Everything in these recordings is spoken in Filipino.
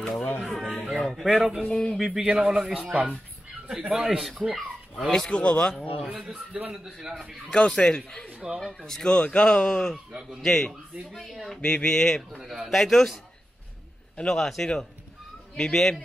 Dalawa. Oh, pero kung bibigyan ako ng spam, mga isko. Isko ka ba? Ikaw, Sel. Isko. Ikaw, Jay. BBM. Titus? Ano ka? Sino? BBM?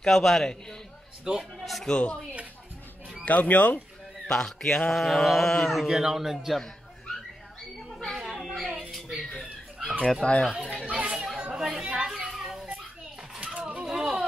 Ikaw, pare? Isko. Isko. Ikaw, Myong? Pacquiao. bibigyan ako ng job. Kaya tayo.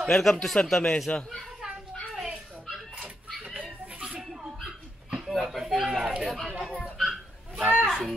Welcome to Santa Mesa. Dapat yung natin. Tapos yung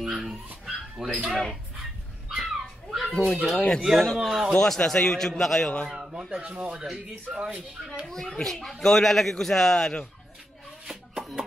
kulay dilaw. Bu- bukas na, sa YouTube na kayo, ha? Montage mo ako dyan. Ikaw lalagay ko sa, ano?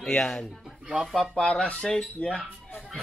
Ayan. Wapa para safe, yeah.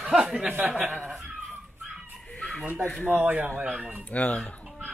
Montage mo ako yan, kuya Mon. Ah.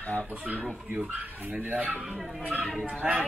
Tapos yung roof cube. Ang nila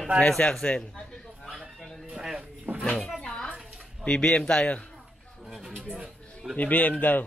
Ayan si Axel. No. BBM tayo. BBM daw.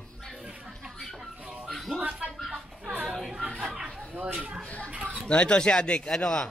No, ito si Adik. Ano ka?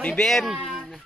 BBM.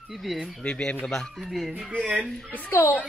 PBM. BBM ka ba? PBM. Isko.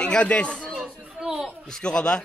Ikaw, Des. Isko. Isko ka ba?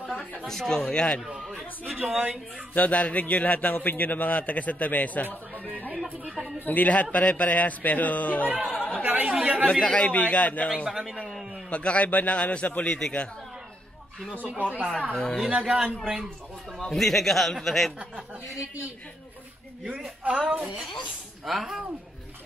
Isko, yan. So, narinig nyo lahat ng opinion ng mga taga Santa Mesa. Hindi lahat pare-parehas, pero Magkakaibigan kami. magkakaibigan. no? Magkakaiba kami ng Magkakaiba ng ano sa politika. sinusuportahan. Ah, Ginagaan, friends. hindi nag friend. Unity. Yun, oh.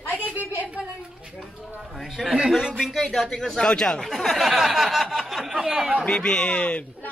Ay, kay BBM pa lang. Ay, syempre, maling kay dati ko sa... Ikaw, Chang. BBM. Sa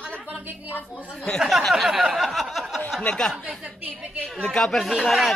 Nagka, certificate. nagka-personalan.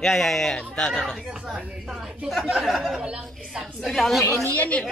Yan, yan, yan. Ta, ta, ta. Walang isang Lenny yan eh.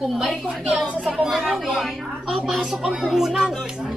Kung may kumpiyansa sa pamumuno, papasok ang puhunan,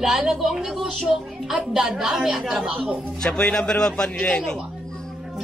lalago ang negosyo, at dadami ang trabaho. Siya po yung number one fan ni Lenny.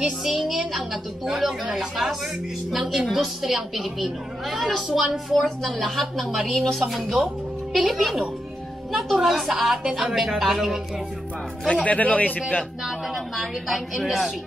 Gisingin ang natutulong na lakas ng industriyang Pilipino. Halos one-fourth ng lahat ng marino sa mundo, Pilipino. Natural sa atin ang bentahing ito. Kaya i-develop natin ang maritime industry.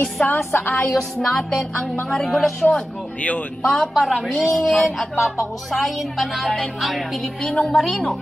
Isa sa ayos natin ang mga regulasyon. Paparamihin at papahusayin pa natin ang Pilipinong marino.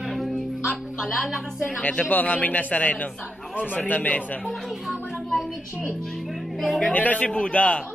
At palalakasin ang Ito po ang aming Nazareno sa Santa Mesa. Panghahaman ng climate change. Pero Ito si Buda.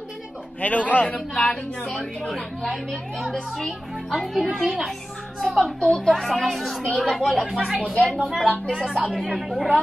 Hello ka. Sentro ng climate industry, ang Pilipinas, sa pagtutok sa mas sustainable at mas modernong practices sa agrikultura,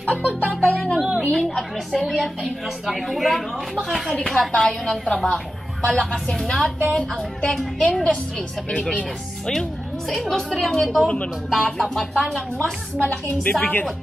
at pagtatayo ng green at resilient na infrastruktura, makakalikha tayo ng trabaho. Palakasin natin ang tech industry sa Pilipinas. Ayun. Sa industriyang ito, tatapatan ng mas malaking sahod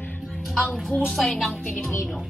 ang husay ng Pilipino.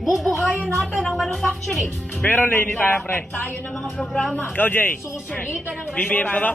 Bubuhayin natin ang manufacturing. Pero Lenny tayo, pre. Tayo ng mga programa. Ikaw, Jay. Susulitan ng BBM ka ba?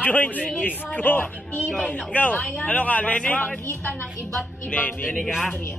Joints. Pagpilihan Isko. ng Itibay na Ikaw, ano ka, Lenny? sa pagitan ng iba't ibang industriya.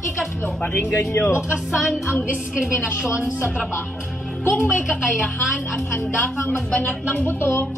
Ikatlo, Pakinggan nyo. Wakasan ang diskriminasyon sa trabaho. Kung may kakayahan at handa kang magbanat ng buto,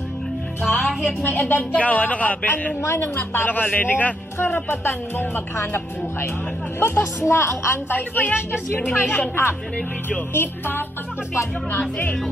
kahit may edad ka Ikaw, na ano ka, at ano man ang natapos Ano ka, mo, ka? karapatan mong maghanap buhay. Batas na ang Anti-Age Discrimination Act. Ipapatupad natin ito.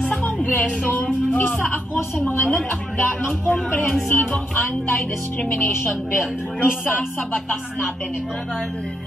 Sa Kongreso, isa ako sa mga nag-akda ng komprehensibong anti-discrimination bill. Isa sa batas natin ito.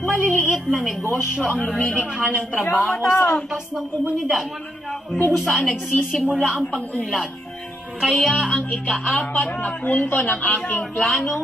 Maliliit na negosyo ang lumilikha ng trabaho sa antas ng komunidad, kung saan nagsisimula ang pag-unlad. Kaya ang ikaapat na punto ng aking plano,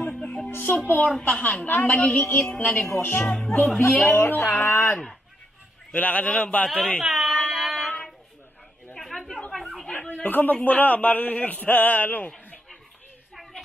suportahan ang maliliit na negosyo. Gobyerno Wala ka na ng battery. Huwag kang magmura. Marinig sa ano.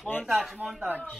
Montage, montage.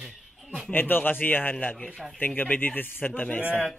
Ito kasiyahan lagi. Ting gabi dito sa Santa Mesa.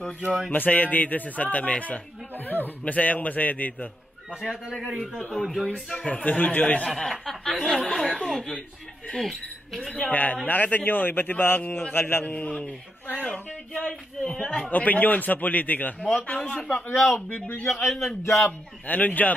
Masaya dito sa Santa Mesa. Masayang masaya dito. Masaya talaga rito, two joints. Two Joyce. Yan, nakita nyo, iba't ibang kalang opinion sa politika. Yung si Pacquiao, bibigyan kayo ng job. Anong job?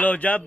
Blow job?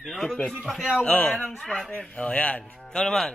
Pero si Pacquiao, Oh. wala ng squatter. Oh, yan. Ikaw naman.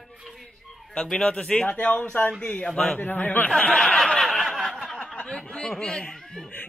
Pag binoto si... Dati akong Sandy, abante na ngayon.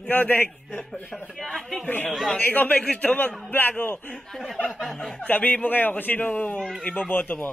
Ikaw, Dek. Ikaw may gusto mag-vlog, oh. Sabihin mo ngayon kung sino iboboto mo.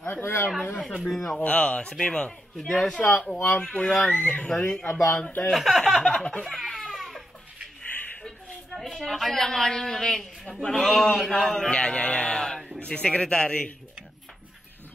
Ay, kuya, may nasabihin ako. Oo, sabihin mo. Si Desa Ocampo yan. Galing Abante. Kalanganin nyo rin. Yan, yan, yan. Si Secretary.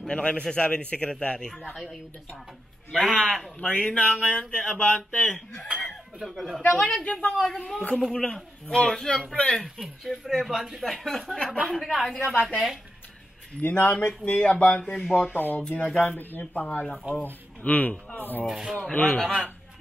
Ano kayo masasabi ni Secretary? Wala kayo ayuda sa akin. Mahi- mahina ngayon kay Abante. Tawa na dyan pangalan mo. Huwag kang magmula. Oh, siyempre. Siyempre, abante tayo. Abante ka, hindi ka bate? Ginamit ni Abante yung boto ko, ginagamit niya yung pangalan ko. Mm. Oh. Mm.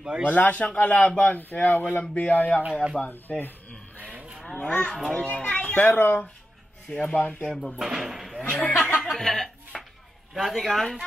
Wala siyang kalaban, kaya walang biyaya kay Abante. Nice, nice. Pero, si Abante ang boboto. Dati kang,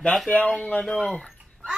Dati akong ano,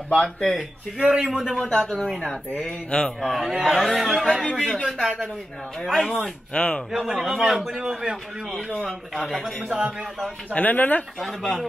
Abante. Siguro yung mundo mo tatanungin natin. Oo. Oh, Kaya Raymond, Pag video ang tatanungin na. Kaya Raymond. Oo. Yung, kunin mo, Raymond. yung, kunin mo, yung, kunin mo. Sino ang Tapat mo sa camera, tapat mo sa Ano, ano, ano? Ano ba?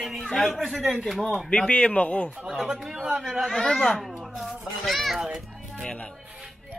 Sino yung presidente mo? BBM ako. O, tapat mo yung camera. Kasi ba? Bakit? Bakit? Kaya lang.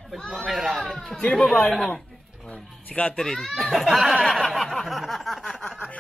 Ba't mo may racket? Sino babae mo? Si Catherine.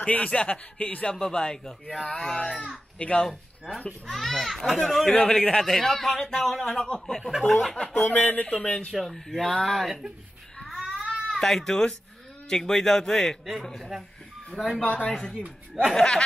Iisa, iisa ang babae ko. Yan. Ikaw? Ha? Ibabalik natin. Pinapakit na ako ng anak ko. Too, too many to mention. Yan. Titus? Chick boy daw to eh. Maraming bata yun sa gym.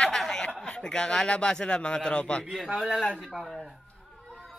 Nagkakalabasa lang mga tropa. Paula lang, si Paula lang.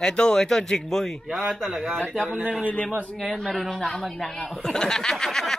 Ito, ito ang chick boy. Yan talaga. Dati ako nang nilimos, ngayon marunong na ako magnakaw.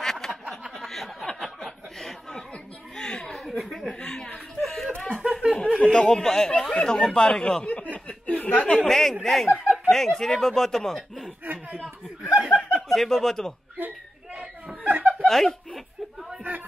ito kumpa eh, ito kumpare ko. Neng, Neng, Neng, sino iboboto mo? Sino iboboto mo? Ay,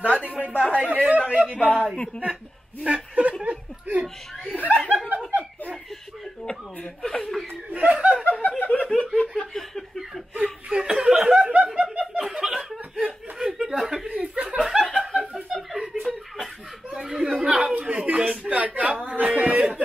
Dating may bahay ngayon, nakikibahay. Hashtag upgrade.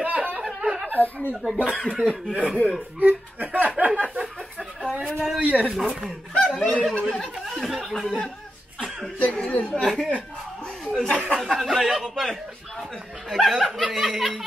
At least, nag-upgrade. Kaya na lang yan, no? Check in. Ang laya ko pa eh. Nag-upgrade.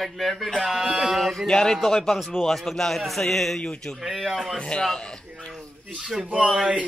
Nag-level up. yari to kay Pangs bukas pag nakita sa YouTube. Hey, what's up? It's your boy.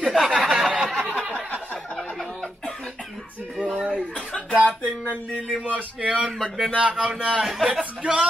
Si boy. Dating nanlilimos ngayon, magnanakaw na. Let's go!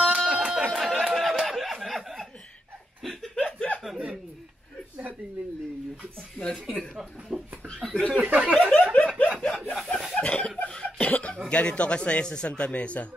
Ganito kasaya sa Santa Mesa.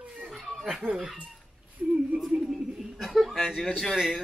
Kutsuri.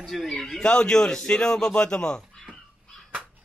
Ikaw, Jules, sino ang boboto mo?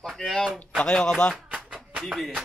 Pacquiao. Pakayo ka ba? BBM.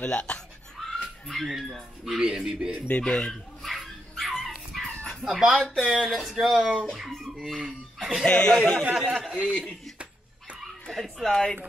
Wala. BBM, BBM. BBM. Abante, let's go! Hey! Slide.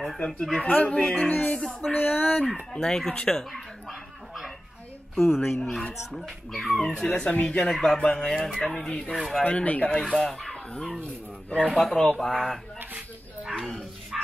Welcome to the Philippines. niikot pala yan. Naikot siya. Oo, 9 minutes na. Kung sila sa media nagbabangayan, kami dito kahit Ano magkakaiba. Tropa-tropa.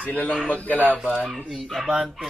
Sila lang magkalaban. Eh, Abante.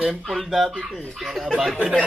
Temple dati to eh. Pero Abante na.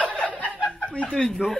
May tunog.